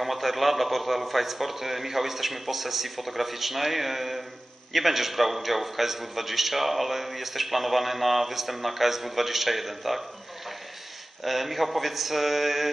Michał Materla dla portalu Fight Sport. E, Michał, jesteśmy po sesji fotograficznej. E, Nie będziesz brał udziału w KSW 20, ale jesteś planowany na występ na KSW 21, tak? No tak. E, Michał, powiedz,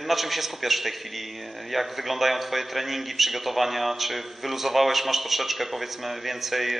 na czym się skupiasz w tej chwili? Jak wyglądają Twoje treningi, przygotowania? Czy wyluzowałeś, masz troszeczkę, powiedzmy, więcej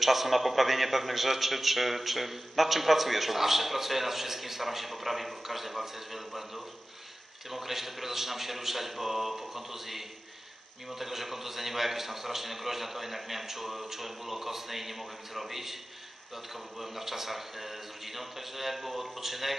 czasu na poprawienie pewnych rzeczy? Czy, czy nad czym pracujesz ogólnie? Zawsze pracuję nad wszystkim, staram się poprawić, bo w każdej walce jest wiele błędów. W tym okresie dopiero zaczynam się ruszać, bo po kontuzji, mimo tego, że kontuzja nie była jakaś tam strasznie groźna, to jednak miałem, czu, czułem ból okostny i nie mogłem nic robić. Dodatkowo byłem na wczasach e, z rodziną, także był odpoczynek,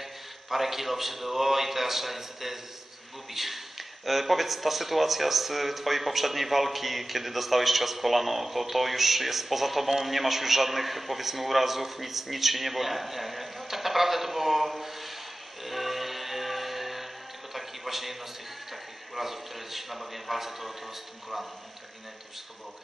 parę kilo przybyło i teraz trzeba niestety zgubić. E, Powiedz, ta sytuacja z e, Twojej poprzedniej walki, kiedy dostałeś cios w kolano, to, to już jest poza Tobą, nie masz już żadnych, powiedzmy, urazów, nic, nic się nie Nie, boli? nie, nie. No, właśnie jedno z tych takich urazów, które się nabawiłem w walce, to, to z tym kolanem. nie? Tak inne to wszystko było ok.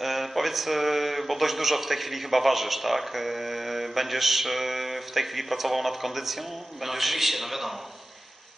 E, Powiedz, e, bo dość dużo w tej chwili chyba ważysz, tak? E, Będziesz e, w tej chwili pracował nad kondycją? No Będziesz, oczywiście, no wiadomo.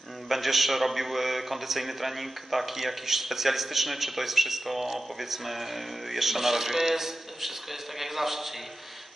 m, będziesz robił e, kondycyjny trening taki jakiś specjalistyczny, czy to jest wszystko, powiedzmy, jeszcze na No, razie? wszystko, jest, wszystko jest tak jak zawsze, czyli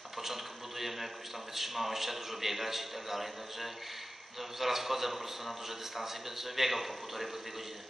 na początku budujemy jakąś tam wytrzymałość, trzeba dużo biegać i tak dalej, także no, zaraz wchodzę po prostu na duże dystanse i będę sobie biegał po półtorej, po dwie godziny.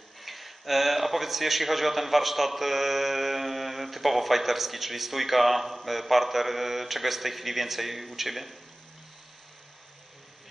E, A powiedz, jeśli chodzi o ten warsztat e, typowo fighterski, czyli stójka, e, parter, czego jest w tej chwili więcej u Ciebie?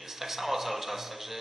Jest tak samo cały czas, także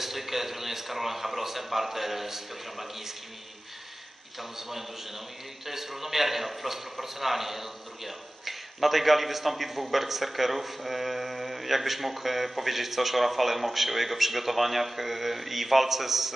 stójkę trenuję z Karolem Habrosem, parter z Piotrem Bagińskim i, i tam z moją drużyną i to jest równomiernie, no, wprost proporcjonalnie jedno do drugiego. Na tej gali wystąpi dwóch berserkerów. E, Jakbyś mógł e, powiedzieć coś o Rafale Moksie, o jego przygotowaniach e, i walce z,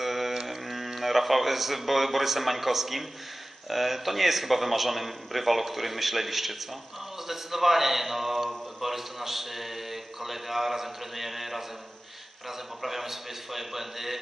z Bo- Borysem Mańkowskim. To nie jest chyba wymarzonym rywal, o którym myśleliście, co? No zdecydowanie nie, no Borys to nasz kolega, razem trenujemy, razem, razem poprawiamy sobie swoje błędy.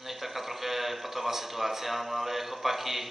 No i taka trochę patowa sytuacja, no ale chłopaki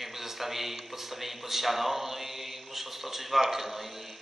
jakby zostawili podstawieni pod ścianą no i muszą stoczyć walkę, no i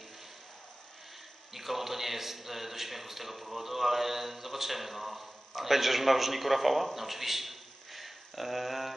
nikomu to nie jest do, do śmiechu z tego powodu, ale zobaczymy, no. Ale, Będziesz w narożniku Rafała? No oczywiście. E,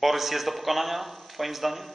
Borys jest do pokonania, Twoim zdaniem?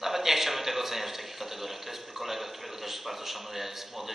Nawet nie chciałbym tego oceniać w takich kategoriach. To jest mój kolega, którego też bardzo szanuję. Jest młody,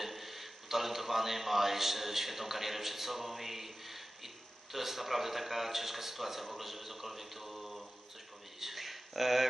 utalentowany, ma jeszcze świetną karierę przed sobą i, i to jest naprawdę taka ciężka sytuacja w ogóle, żeby cokolwiek tu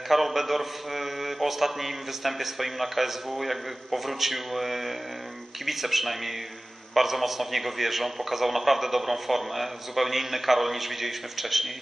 Karol Bedorf e, po ostatnim występie swoim na KSW jakby powrócił, e, kibice przynajmniej bardzo mocno w niego wierzą, pokazał naprawdę dobrą formę, zupełnie inny Karol niż widzieliśmy wcześniej.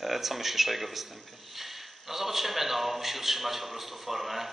E, Co myślisz o jego występie? No zobaczymy, no musi utrzymać po prostu formę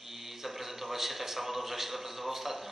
i zaprezentować się tak samo dobrze, jak się zaprezentował ostatnio.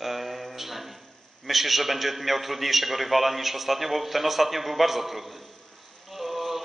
E, Przynajmniej. Myślisz, że będzie miał trudniejszego rywala niż ostatnio, bo ten ostatnio był bardzo trudny.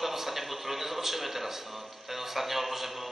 Ten ostatnio był trudny, zobaczymy teraz. No. Ten ostatnio może był,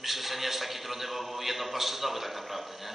myślę, że nie aż taki trudny, bo był jednopłaszczyznowy tak naprawdę, nie?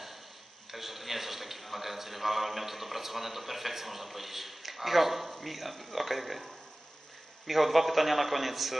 Także to nie jest aż taki wymagający rywal, ale miał to dopracowane do perfekcji, można powiedzieć. A- Michał, mi, okej, okej. Michał, dwa pytania na koniec. E,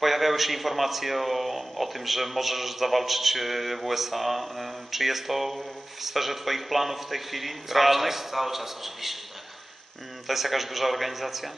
Pojawiały się informacje o, o tym, że możesz zawalczyć e, w USA. E, Czy jest to w sferze Twoich planów w tej chwili cały realnych? Czas, cały czas oczywiście, tak. Mm, To jest jakaś duża organizacja?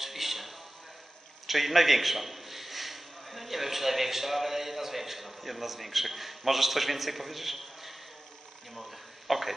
Oczywiście. Czyli największa, No, nie wiem czy największa, ale jedna z większych na pewno. jedna z większych. Możesz coś więcej powiedzieć? Nie mogę. Okej.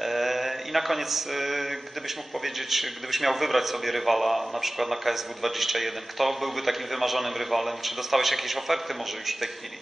E, I na koniec, e, gdybyś mógł powiedzieć, gdybyś miał wybrać sobie rywala, na przykład na KSW 21, kto byłby takim wymarzonym rywalem? Czy dostałeś jakieś oferty może już w tej chwili?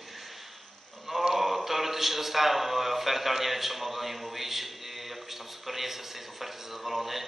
No teoretycznie dostałem ofertę, ale nie wiem czy mogę o niej mówić. I Jakoś tam super nie jestem z tej oferty zadowolony,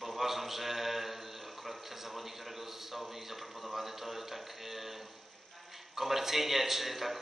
bo uważam, że akurat ten zawodnik, którego został mi zaproponowany, to tak e, komercyjnie czy tak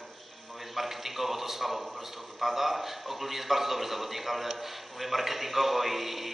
mówię marketingowo to słabo po prostu wypada. Ogólnie jest bardzo dobry zawodnik, ale mówię marketingowo i, i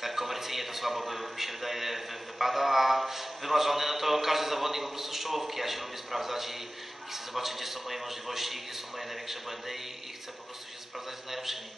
tak komercyjnie to słabo by, mi się wydaje wy, wypada, a wymarzony no to każdy zawodnik po prostu z czołówki. Ja się lubię sprawdzać i, i chcę zobaczyć gdzie są moje możliwości, gdzie są moje największe błędy i, i chcę po prostu się sprawdzać z najlepszymi.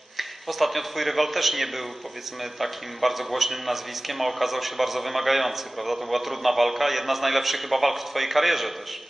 Ostatnio Twój rywal też nie był, powiedzmy, takim bardzo głośnym nazwiskiem, a okazał się bardzo wymagający, prawda? To była trudna walka, jedna z najlepszych chyba walk w Twojej karierze też.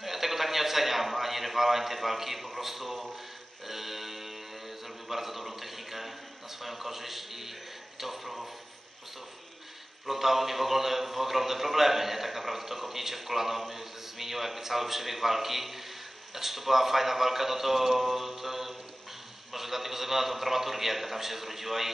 No ja tego tak nie oceniam, ani rywala, ani tej walki. Po prostu yy, zrobił bardzo dobrą technikę na swoją korzyść i, i to wpro- prostu wplątało mnie w ogromne, w ogromne problemy, nie? Tak naprawdę to kopnięcie w kolano mi zmieniło jakby cały przebieg walki. Znaczy to była fajna walka, no to, to może dlatego ze względu na tą dramaturgię, jaka tam się zrodziła i,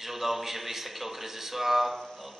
i że udało mi się wyjść z takiego kryzysu, a, no,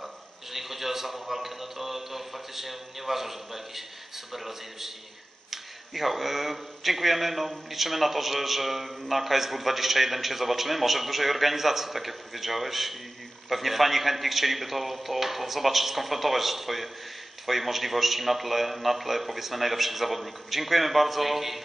a jeżeli chodzi o samą walkę, no to, to faktycznie nie uważam, że to był jakiś superwacyjny przeciwnik. Michał, e, dziękujemy. No, liczymy na to, że, że na KSW 21 Cię zobaczymy, może w dużej organizacji, tak jak powiedziałeś. I pewnie Nie. fani chętnie chcieliby to, to, to zobaczyć, skonfrontować twoje, możliwości na tle, na tle powiedzmy najlepszych zawodników. Dziękujemy bardzo Dzięki,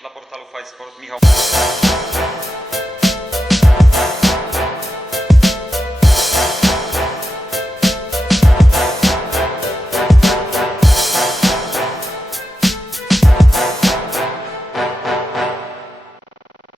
dla portalu Fight Sport. Michał.